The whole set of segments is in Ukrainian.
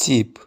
Ціп.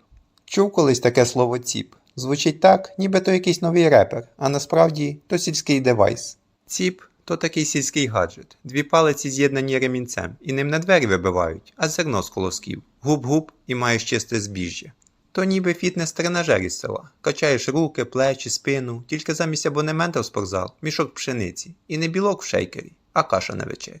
Чув колись таке слово ціп. Звучить так, ніби то якийсь новий репер, а насправді то сільський девайс. Ціп то такий сільський гаджет. Дві палиці з'єднані ремінцем, і ним не двері вибивають, а зерно з колосків. Губ-губ і маєш чисте збіжжя. То ніби фітнес-тренажер із села. Качаєш руки, плечі, спину, тільки замість абонемента в спортзал, мішок пшениці. І не білок в шейкері, а каша на вечері.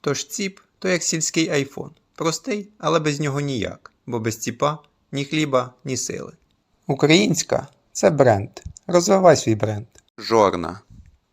Тож ціп то як сільський айфон. Простий, але без нього ніяк, бо без ціпа ні хліба, ні сили. Українська це бренд. Розвивай свій бренд. Жорна.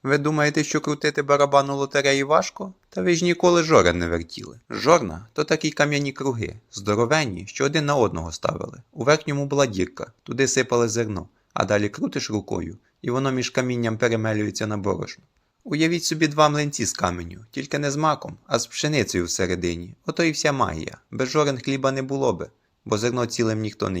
Ви думаєте, що крутити барабан у лотереї важко? Та ви ж ніколи жорен не вертіли. Жорна то такі кам'яні круги, здоровенні, що один на одного ставили. У верхньому була дірка, туди сипали зерно, а далі крутиш рукою, і воно між камінням перемелюється на борошно. Уявіть собі два млинці з каменю, тільки не з маком, а з пшеницею всередині. Ото і вся магія. Без жорен хліба не було би, бо зерно цілим ніхто не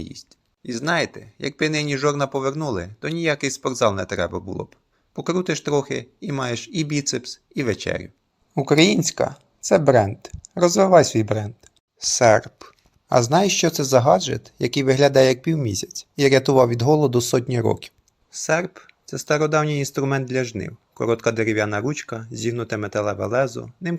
їсть. І знаєте, якби нині жорна повернули, то ніякий спортзал не треба було б. Покрутиш трохи і маєш і біцепс, і вечерю. Українська це бренд. Розвивай свій бренд. Серп. А знаєш, що це за гаджет, який виглядає як півмісяць і рятував від голоду сотні років? Серп це стародавній інструмент для жнив. Коротка дерев'яна ручка, зігнуте металеве лезо. Ним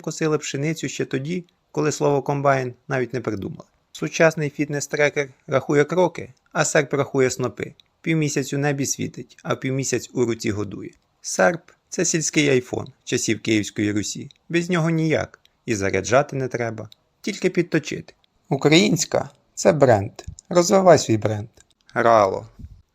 косили пшеницю ще тоді, коли слово комбайн навіть не придумали. Сучасний фітнес-трекер рахує кроки, а серп рахує снопи. Півмісяць у небі світить, а півмісяць у руці годує. Серп це сільський айфон часів Київської Русі. Без нього ніяк. І заряджати не треба, тільки підточити. Українська це бренд. Розвивай свій бренд. Рало.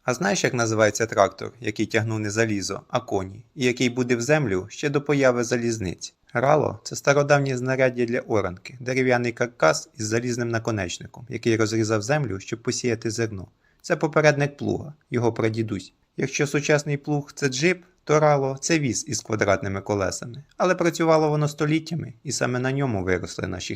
А знаєш, як називається трактор, який тягнув не залізо, а коні, і який буде в землю ще до появи залізниць? Рало це стародавнє знаряддя для оранки, дерев'яний каркас із залізним наконечником, який розрізав землю, щоб посіяти зерно. Це попередник плуга, його прадідусь. Якщо сучасний плуг це джип, то рало це віз із квадратними колесами, але працювало воно століттями, і саме на ньому виросли наші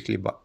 хліба.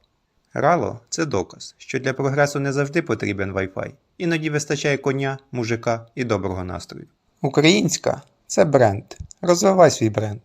Рало це доказ, що для прогресу не завжди потрібен Wi-Fi. Іноді вистачає коня, мужика і доброго настрою. Українська це бренд. Розвивай свій бренд.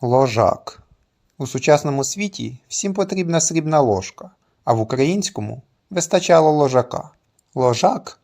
Ложак. У сучасному світі всім потрібна срібна ложка, а в українському вистачало ложака. Ложак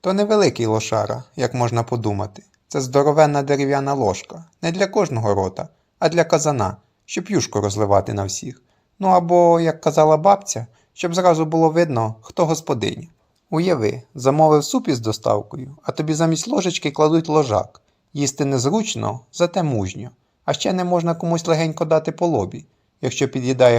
то невеликий лошара, як можна подумати. Це здоровенна дерев'яна ложка, не для кожного рота, а для казана, щоб юшку розливати на всіх. Ну або, як казала бабця, щоб зразу було видно, хто господиня. Уяви, замовив суп із доставкою, а тобі замість ложечки кладуть ложак. Їсти незручно, зате мужньо, а ще не можна комусь легенько дати по лобі, якщо під'їдає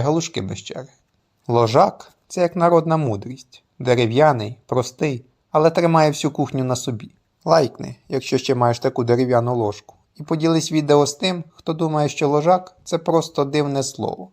галушки без черги. Ложак це як народна мудрість, дерев'яний, простий, але тримає всю кухню на собі. Лайкни, якщо ще маєш таку дерев'яну ложку, і поділись відео з тим, хто думає, що ложак це просто дивне слово.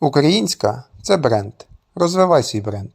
Українська це бренд. Розвивай свій бренд.